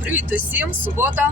Привіт усім, субота.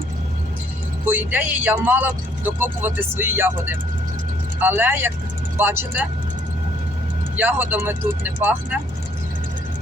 По ідеї, я мала б докопувати свої ягоди. Але, як бачите, ягодами тут не пахне.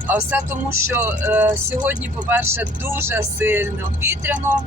А все тому, що е, сьогодні, по-перше, дуже сильно вітряно,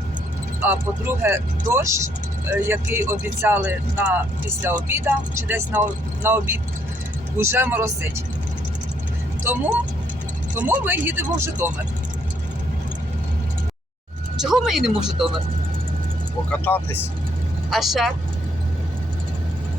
а по-друге, дощ, е, який обіцяли на після обіда чи десь на, на обід, уже моросить. Тому, тому ми їдемо в Житомир. Чого ми їдемо в Житомир? покататись, А ще?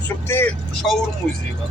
щоб ти шаурму з'їла.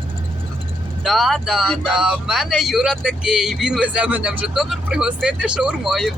Да, да, І да. менше. В мене Юра такий. Він везе мене в Житомир пригостити шаурмою.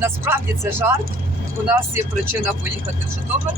Насправді це жарт. У нас є причина поїхати в Житомир.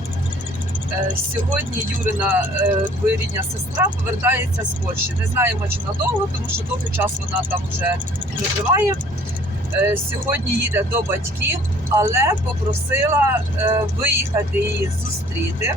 Е, Сьогодні Юрина е, двоюрідня сестра повертається з Польщі. Не знаємо, чи надовго, тому що довгий час вона там вже проживає. Е, Сьогодні їде до батьків, але попросила е, виїхати її зустріти,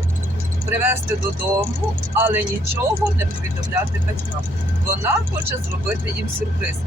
привезти додому, але нічого не повідомляти батькам. Вона хоче зробити їм сюрприз.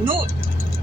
Ну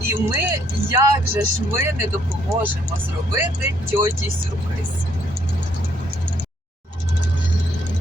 і ми, як же ж ми не допоможемо зробити тьоті сюрприз.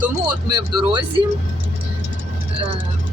Тому от ми в дорозі.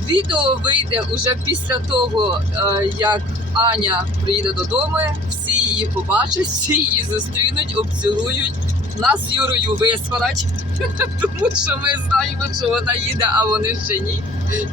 Відео вийде уже після того, е, як Аня приїде додому, всі її побачать, всі її зустрінуть, обцілують. Нас Юрою висварать, тому що ми знаємо, що вона їде, а вони ще ні.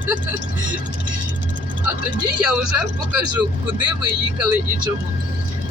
А тоді я вже покажу, куди ми їхали і чому.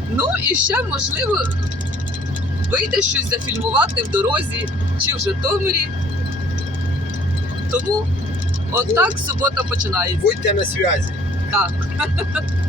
Ну і ще можливо вийде щось зафільмувати в дорозі чи в Житомирі. Тому отак субота починається. Будьте на зв'язі. Так.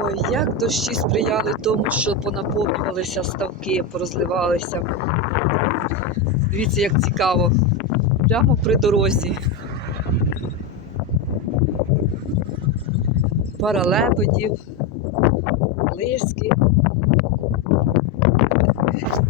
Ой, як дощі сприяли тому, що понаповнювалися ставки, порозливалися. Дивіться, як цікаво. Прямо при дорозі. Пара лебедів, лиски.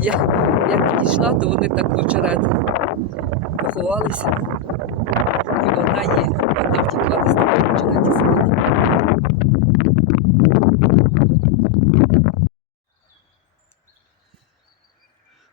Я, як підійшла, то вони так вчерет поховалися. І одна є, одна втікла десь там череті сидить.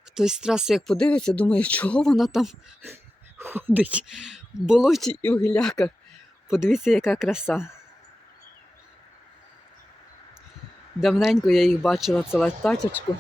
Хтось з траси, як подивиться, думає, чого вона там ходить в болоті і в гіляках. Подивіться, яка краса. Давненько я їх бачила, це лататячку.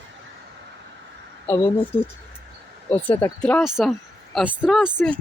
А воно тут, оце так траса, а з траси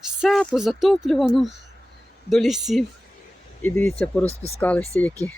все позатоплювано до лісів. І дивіться, порозпускалися які.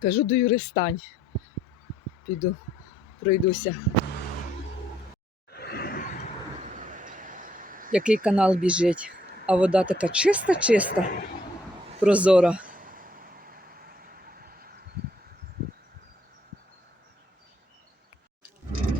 Кажу до Юри, стань. Піду, пройдуся. Який канал біжить, а вода така чиста-чиста, прозора.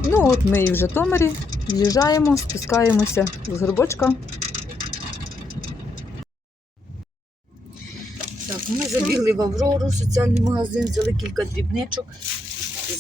Ну, от ми і в Житомирі в'їжджаємо, спускаємося з горбочка. Так, ми забігли в Аврору, соціальний магазин, взяли кілька дрібничок.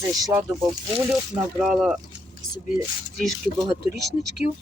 Зайшла до бабулю, набрала собі трішки багаторічничків.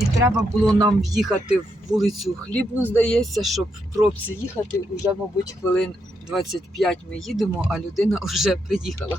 І треба було нам в'їхати в вулицю Хлібну, здається, щоб в пробці їхати. Уже, мабуть, хвилин 25 ми їдемо, а людина вже приїхала.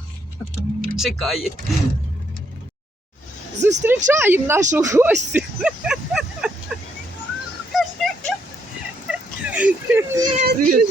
Чекає. Зустрічаємо нашу гостю. Привіт.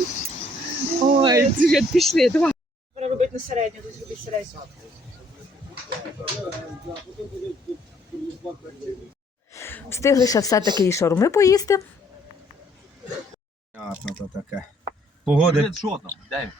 Ой, привіт, пішли, давай. Треба робити на середню, тут робити середню. Встигли ще все-таки і шаурми поїсти. Ясно, то таке. Погоди. Що там? Де?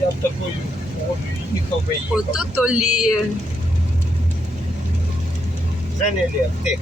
Я б такою погодою їхав би їхав. Ото то лі. Це не лє, ти.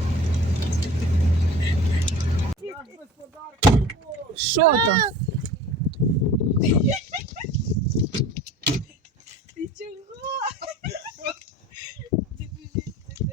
Що там?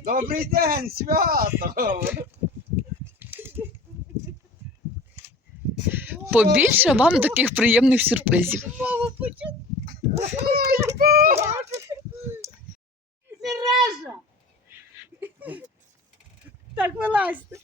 Добрий день, свято! Побільше вам таких приємних сюрпризів. Так, вилазьте.